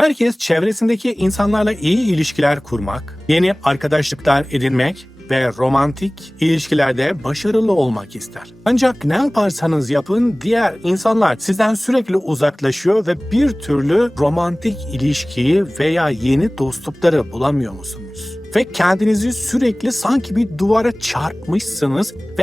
Herkes çevresindeki insanlarla iyi ilişkiler kurmak, yeni arkadaşlıklar edinmek ve romantik ilişkilerde başarılı olmak ister. Ancak ne yaparsanız yapın diğer insanlar sizden sürekli uzaklaşıyor ve bir türlü romantik ilişkiyi veya yeni dostlukları bulamıyor musunuz? Ve kendinizi sürekli sanki bir duvara çarpmışsınız ve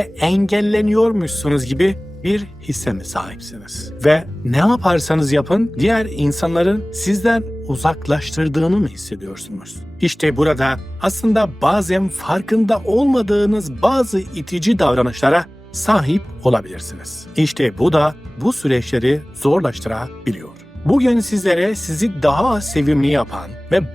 engelleniyormuşsunuz gibi bir hisse mi sahipsiniz? Ve ne yaparsanız yapın diğer insanların sizden uzaklaştırdığını mı hissediyorsunuz? İşte burada aslında bazen farkında olmadığınız bazı itici davranışlara sahip olabilirsiniz. İşte bu da bu süreçleri zorlaştırabiliyor. Bugün sizlere sizi daha sevimli yapan ve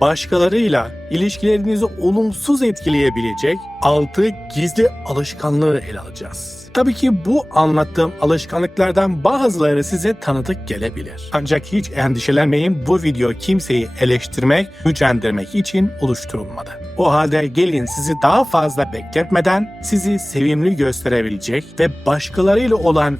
başkalarıyla ilişkilerinizi olumsuz etkileyebilecek 6 gizli alışkanlığı ele alacağız. Tabii ki bu anlattığım alışkanlıklardan bazıları size tanıdık gelebilir. Ancak hiç endişelenmeyin bu video kimseyi eleştirmek, gücendirmek için oluşturulmadı. O halde gelin sizi daha fazla bekletmeden sizi sevimli gösterebilecek ve başkalarıyla olan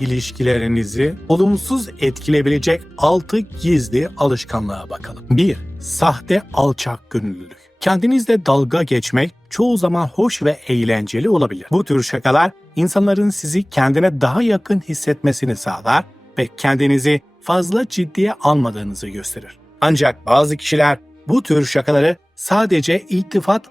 ilişkilerinizi olumsuz etkileyebilecek 6 gizli alışkanlığa bakalım. 1. Sahte alçak gönüllülük. Kendinizle dalga geçmek çoğu zaman hoş ve eğlenceli olabilir. Bu tür şakalar insanların sizi kendine daha yakın hissetmesini sağlar ve kendinizi fazla ciddiye almadığınızı gösterir. Ancak bazı kişiler bu tür şakaları sadece iltifat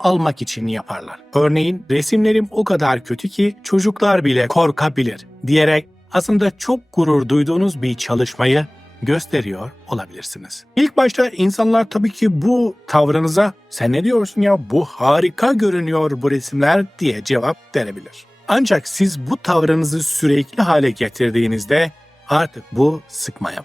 almak için yaparlar. Örneğin resimlerim o kadar kötü ki çocuklar bile korkabilir diyerek aslında çok gurur duyduğunuz bir çalışmayı gösteriyor olabilirsiniz. İlk başta insanlar tabii ki bu tavrınıza sen ne diyorsun ya bu harika görünüyor bu resimler diye cevap verebilir. Ancak siz bu tavrınızı sürekli hale getirdiğinizde artık bu sıkmaya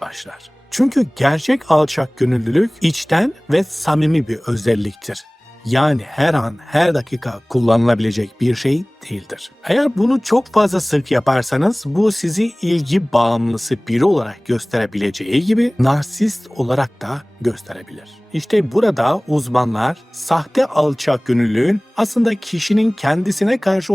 başlar. Çünkü gerçek alçak gönüllülük içten ve samimi bir özelliktir. Yani her an, her dakika kullanılabilecek bir şey değildir. Eğer bunu çok fazla sık yaparsanız bu sizi ilgi bağımlısı biri olarak gösterebileceği gibi narsist olarak da gösterebilir. İşte burada uzmanlar sahte alçak gönüllülüğün aslında kişinin kendisine karşı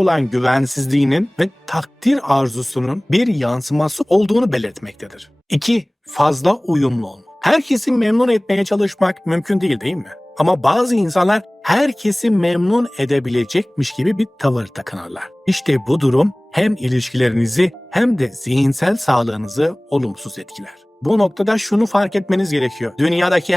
olan güvensizliğinin ve takdir arzusunun bir yansıması olduğunu belirtmektedir. 2. Fazla uyumlu olma. Herkesi memnun etmeye çalışmak mümkün değil değil mi? Ama bazı insanlar herkesi memnun edebilecekmiş gibi bir tavır takınırlar. İşte bu durum hem ilişkilerinizi hem de zihinsel sağlığınızı olumsuz etkiler. Bu noktada şunu fark etmeniz gerekiyor. Dünyadaki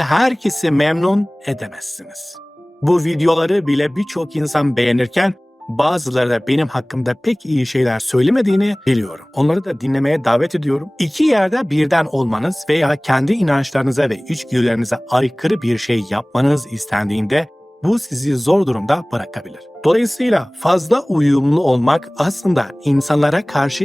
herkesi memnun edemezsiniz. Bu videoları bile birçok insan beğenirken bazıları da benim hakkımda pek iyi şeyler söylemediğini biliyorum. Onları da dinlemeye davet ediyorum. İki yerde birden olmanız veya kendi inançlarınıza ve içgüdülerinize aykırı bir şey yapmanız istendiğinde bu sizi zor durumda bırakabilir. Dolayısıyla fazla uyumlu olmak aslında insanlara karşı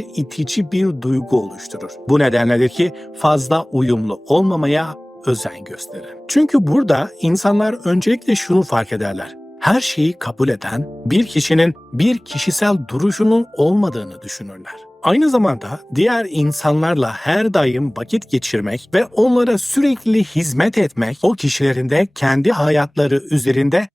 itici bir duygu oluşturur. Bu nedenledir ki fazla uyumlu olmamaya özen gösterin. Çünkü burada insanlar öncelikle şunu fark ederler her şeyi kabul eden bir kişinin bir kişisel duruşunun olmadığını düşünürler. Aynı zamanda diğer insanlarla her daim vakit geçirmek ve onlara sürekli hizmet etmek o kişilerin de kendi hayatları üzerinde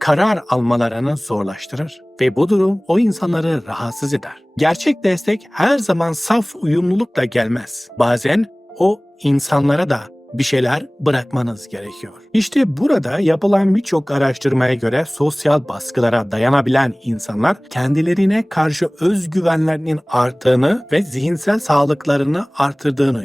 karar almalarını zorlaştırır ve bu durum o insanları rahatsız eder. Gerçek destek her zaman saf uyumlulukla gelmez. Bazen o insanlara da bir şeyler bırakmanız gerekiyor. İşte burada yapılan birçok araştırmaya göre sosyal baskılara dayanabilen insanlar kendilerine karşı özgüvenlerinin arttığını ve zihinsel sağlıklarını artırdığını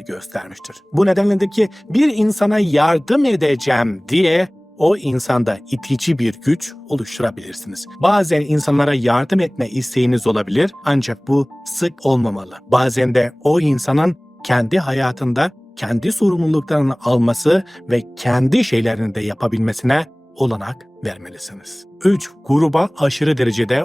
göstermiştir. Bu nedenle ki bir insana yardım edeceğim diye o insanda itici bir güç oluşturabilirsiniz. Bazen insanlara yardım etme isteğiniz olabilir ancak bu sık olmamalı. Bazen de o insanın kendi hayatında kendi sorumluluklarını alması ve kendi şeylerini de yapabilmesine olanak vermelisiniz. 3. Gruba aşırı derecede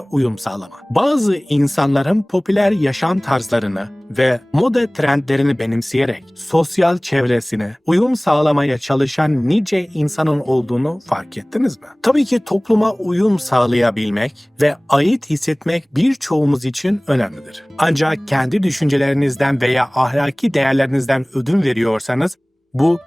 uyum sağlama. Bazı insanların popüler yaşam tarzlarını ve moda trendlerini benimseyerek sosyal çevresine uyum sağlamaya çalışan nice insanın olduğunu fark ettiniz mi? Tabii ki topluma uyum sağlayabilmek ve ait hissetmek birçoğumuz için önemlidir. Ancak kendi düşüncelerinizden veya ahlaki değerlerinizden ödün veriyorsanız bu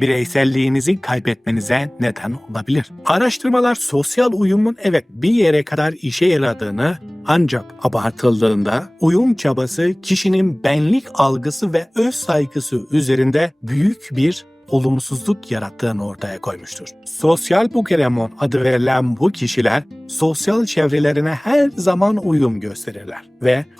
bireyselliğinizi kaybetmenize neden olabilir. Araştırmalar sosyal uyumun evet bir yere kadar işe yaradığını ancak abartıldığında uyum çabası kişinin benlik algısı ve öz saygısı üzerinde büyük bir olumsuzluk yarattığını ortaya koymuştur. Sosyal Pokemon adı verilen bu kişiler sosyal çevrelerine her zaman uyum gösterirler ve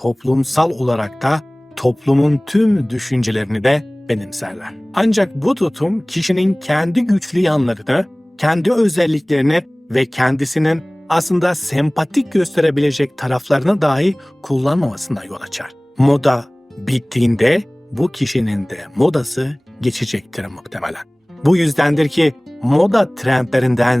toplumsal olarak da toplumun tüm düşüncelerini de benimserler. Ancak bu tutum kişinin kendi güçlü yanlarını, kendi özelliklerini ve kendisinin aslında sempatik gösterebilecek taraflarını dahi kullanmamasına yol açar. Moda bittiğinde bu kişinin de modası geçecektir muhtemelen. Bu yüzdendir ki moda trendlerinden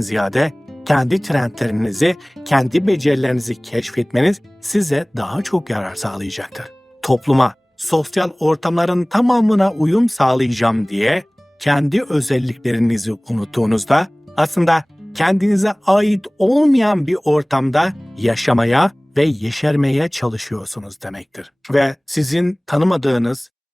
ziyade kendi trendlerinizi, kendi becerilerinizi keşfetmeniz size daha çok yarar sağlayacaktır. Topluma, sosyal ortamların tamamına uyum sağlayacağım diye kendi özelliklerinizi unuttuğunuzda aslında kendinize ait olmayan bir ortamda yaşamaya ve yeşermeye çalışıyorsunuz demektir. Ve sizin tanımadığınız,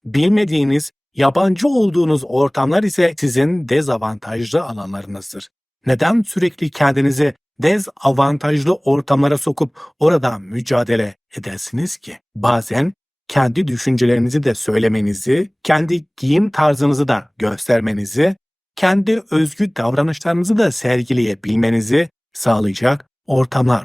bilmediğiniz, yabancı olduğunuz ortamlar ise sizin dezavantajlı alanlarınızdır. Neden sürekli kendinizi dezavantajlı ortamlara sokup orada mücadele edersiniz ki? Bazen kendi düşüncelerinizi de söylemenizi, kendi giyim tarzınızı da göstermenizi, kendi özgü davranışlarınızı da sergileyebilmenizi sağlayacak ortamlar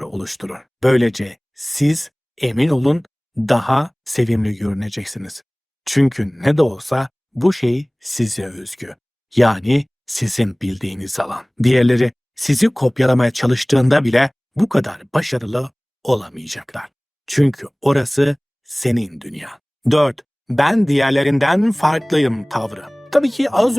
oluşturur. Böylece siz emin olun daha sevimli görüneceksiniz. Çünkü ne de olsa bu şey size özgü. Yani sizin bildiğiniz alan. Diğerleri sizi kopyalamaya çalıştığında bile bu kadar başarılı olamayacaklar. Çünkü orası senin dünya. 4. Ben diğerlerinden farklıyım tavrı. Tabii ki az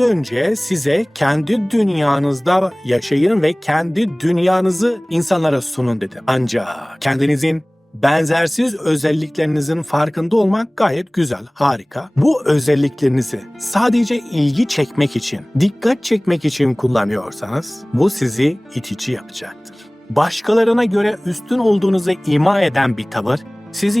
önce size kendi dünyanızda yaşayın ve kendi dünyanızı insanlara sunun dedim. Ancak kendinizin benzersiz özelliklerinizin farkında olmak gayet güzel, harika. Bu özelliklerinizi sadece ilgi çekmek için, dikkat çekmek için kullanıyorsanız bu sizi itici yapacaktır. Başkalarına göre üstün olduğunuzu ima eden bir tavır sizi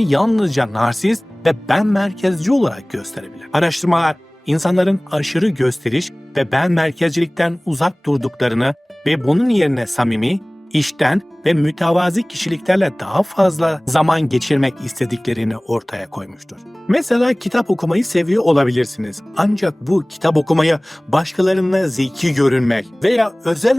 yalnızca narsist ve ben merkezci olarak gösterebilir. Araştırmalar insanların aşırı gösteriş ve ben merkezcilikten uzak durduklarını ve bunun yerine samimi, işten ve mütevazi kişiliklerle daha fazla zaman geçirmek istediklerini ortaya koymuştur. Mesela kitap okumayı seviyor olabilirsiniz. Ancak bu kitap okumayı başkalarına zeki görünmek veya özel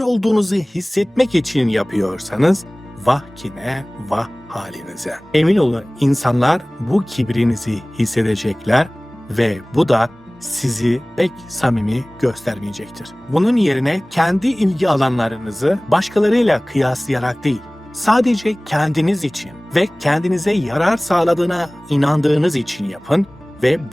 olduğunuzu hissetmek için yapıyorsanız vah kine vah halinize. Emin olun insanlar bu kibrinizi hissedecekler ve bu da sizi pek samimi göstermeyecektir. Bunun yerine kendi ilgi alanlarınızı başkalarıyla kıyaslayarak değil, sadece kendiniz için ve kendinize yarar sağladığına inandığınız için yapın ve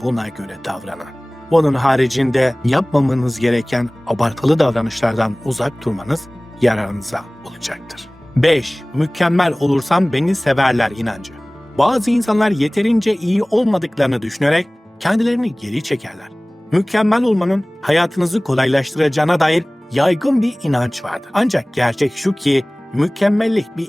buna göre davranın. Bunun haricinde yapmamanız gereken abartılı davranışlardan uzak durmanız yararınıza olacaktır. 5. Mükemmel olursam beni severler inancı. Bazı insanlar yeterince iyi olmadıklarını düşünerek kendilerini geri çekerler. Mükemmel olmanın hayatınızı kolaylaştıracağına dair yaygın bir inanç vardır. Ancak gerçek şu ki mükemmellik bir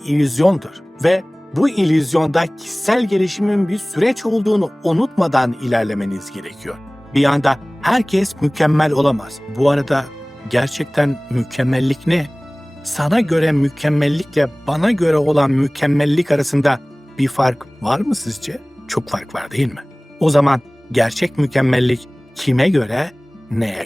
illüzyondur ve bu illüzyonda kişisel gelişimin bir süreç olduğunu unutmadan ilerlemeniz gerekiyor. Bir anda herkes mükemmel olamaz. Bu arada gerçekten mükemmellik ne? Sana göre mükemmellikle bana göre olan mükemmellik arasında bir fark var mı sizce? Çok fark var değil mi? O zaman gerçek mükemmellik kime göre, neye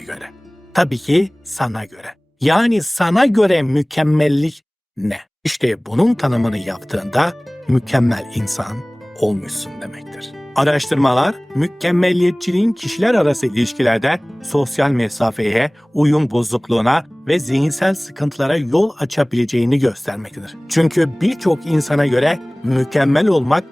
göre? Tabii ki sana göre. Yani sana göre mükemmellik ne? İşte bunun tanımını yaptığında mükemmel insan olmuşsun demektir. Araştırmalar, mükemmelliyetçiliğin kişiler arası ilişkilerde sosyal mesafeye, uyum bozukluğuna ve zihinsel sıkıntılara yol açabileceğini göstermektedir. Çünkü birçok insana göre mükemmel olmak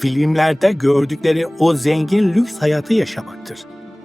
filmlerde gördükleri o zengin lüks hayatı yaşamaktır.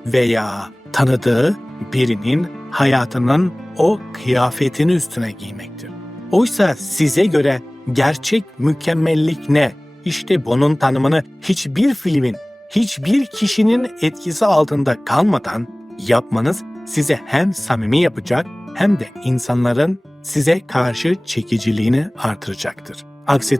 Veya tanıdığı birinin hayatının o kıyafetini üstüne giymektir. Oysa size göre gerçek mükemmellik ne? İşte bunun tanımını hiçbir filmin, hiçbir kişinin etkisi altında kalmadan yapmanız size hem samimi yapacak hem de insanların size karşı çekiciliğini artıracaktır. Aksi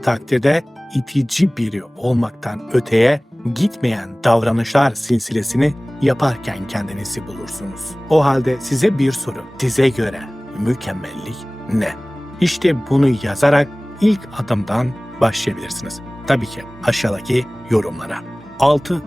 takdirde itici biri olmaktan öteye gitmeyen davranışlar silsilesini yaparken kendinizi bulursunuz. O halde size bir soru. Size göre mükemmellik ne? İşte bunu yazarak ilk adımdan başlayabilirsiniz. Tabii ki aşağıdaki yorumlara. 6.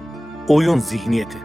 Oyun zihniyeti.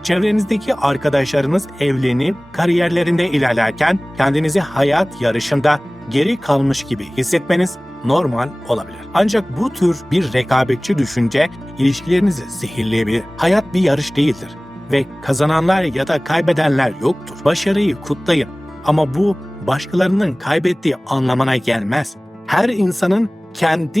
Çevrenizdeki arkadaşlarınız evlenip kariyerlerinde ilerlerken kendinizi hayat yarışında geri kalmış gibi hissetmeniz normal olabilir. Ancak bu tür bir rekabetçi düşünce ilişkilerinizi zehirleyebilir. Hayat bir yarış değildir ve kazananlar ya da kaybedenler yoktur. Başarıyı kutlayın ama bu başkalarının kaybettiği anlamına gelmez. Her insanın kendi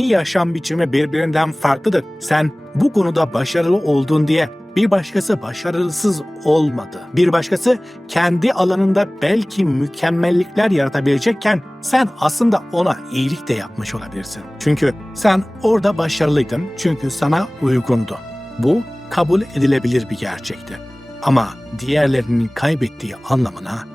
yaşam biçimi birbirinden farklıdır. Sen bu konuda başarılı oldun diye bir başkası başarısız olmadı. Bir başkası kendi alanında belki mükemmellikler yaratabilecekken sen aslında ona iyilik de yapmış olabilirsin. Çünkü sen orada başarılıydın çünkü sana uygundu. Bu kabul edilebilir bir gerçekti. Ama diğerlerinin kaybettiği anlamına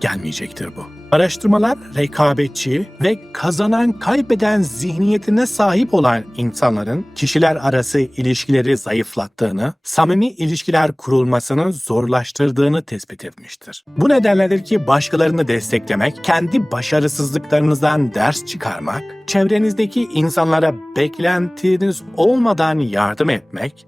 gelmeyecektir bu. Araştırmalar rekabetçi ve kazanan kaybeden zihniyetine sahip olan insanların kişiler arası ilişkileri zayıflattığını, samimi ilişkiler kurulmasını zorlaştırdığını tespit etmiştir. Bu nedenledir ki başkalarını desteklemek, kendi başarısızlıklarınızdan ders çıkarmak, çevrenizdeki insanlara beklentiniz olmadan yardım etmek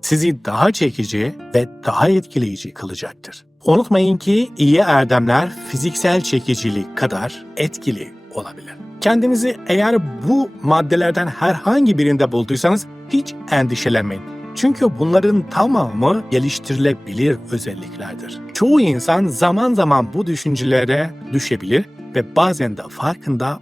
sizi daha çekici ve daha etkileyici kılacaktır. Unutmayın ki iyi erdemler fiziksel çekicilik kadar etkili olabilir. Kendinizi eğer bu maddelerden herhangi birinde bulduysanız hiç endişelenmeyin. Çünkü bunların tamamı geliştirilebilir özelliklerdir. Çoğu insan zaman zaman bu düşüncelere düşebilir ve bazen de farkında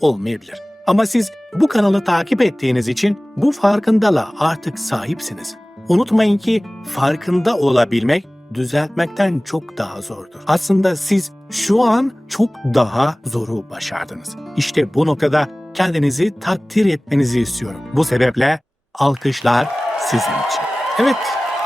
olmayabilir. Ama siz bu kanalı takip ettiğiniz için bu farkındalığa artık sahipsiniz. Unutmayın ki farkında olabilmek düzeltmekten çok daha zordur. Aslında siz şu an çok daha zoru başardınız. İşte bu noktada kendinizi takdir etmenizi istiyorum. Bu sebeple alkışlar sizin için. Evet,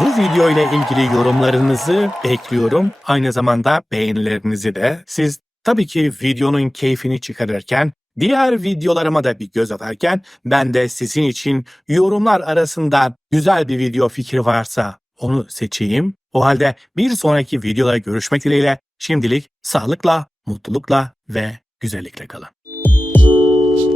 bu video ile ilgili yorumlarınızı bekliyorum. Aynı zamanda beğenilerinizi de. Siz tabii ki videonun keyfini çıkarırken Diğer videolarıma da bir göz atarken ben de sizin için yorumlar arasında güzel bir video fikri varsa onu seçeyim. O halde bir sonraki videoda görüşmek dileğiyle şimdilik sağlıkla, mutlulukla ve güzellikle kalın.